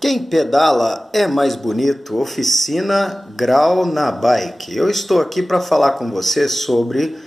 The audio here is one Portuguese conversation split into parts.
Quem pedala é mais bonito. Oficina Grau na Bike. Eu estou aqui para falar com você sobre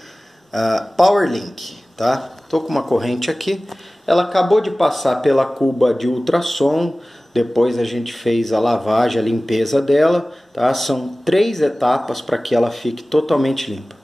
uh, Powerlink, tá? Estou com uma corrente aqui. Ela acabou de passar pela cuba de ultrassom. Depois a gente fez a lavagem, a limpeza dela, tá? São três etapas para que ela fique totalmente limpa.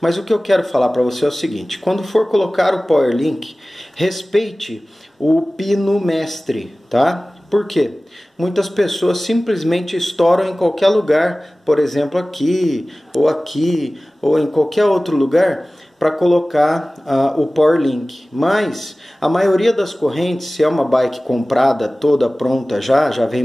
Mas o que eu quero falar para você é o seguinte: quando for colocar o Powerlink, respeite o pino mestre, tá? Por quê? Muitas pessoas simplesmente estouram em qualquer lugar, por exemplo, aqui, ou aqui, ou em qualquer outro lugar, para colocar uh, o Power Link. Mas a maioria das correntes, se é uma bike comprada toda pronta já, já vem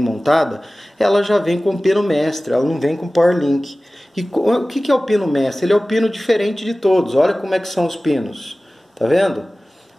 montada, ela já vem com pino mestre, ela não vem com Power Link. E o que é o pino mestre? Ele é o pino diferente de todos. Olha como é que são os pinos. Tá vendo?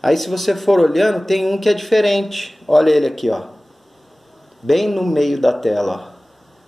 Aí se você for olhando, tem um que é diferente. Olha ele aqui, ó bem no meio da tela.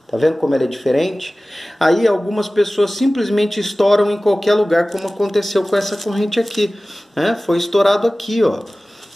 Tá vendo como ele é diferente? Aí algumas pessoas simplesmente estouram em qualquer lugar, como aconteceu com essa corrente aqui. Né? Foi estourado aqui, ó.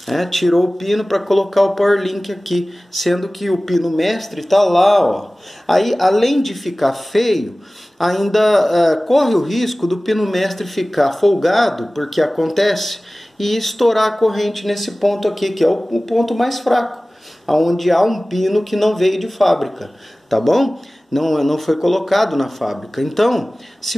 É, tirou o pino para colocar o power link aqui, sendo que o pino mestre está lá, ó. Aí, além de ficar feio, ainda uh, corre o risco do pino mestre ficar folgado, porque acontece, e estourar a corrente nesse ponto aqui, que é o, o ponto mais fraco onde há um pino que não veio de fábrica, tá bom? Não, não foi colocado na fábrica. Então, se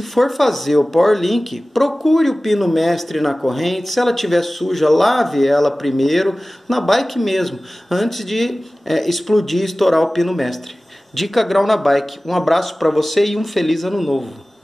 for fazer o Power Link, procure o pino mestre na corrente. Se ela tiver suja, lave ela primeiro, na bike mesmo, antes de é, explodir e estourar o pino mestre. Dica grau na bike. Um abraço para você e um feliz ano novo.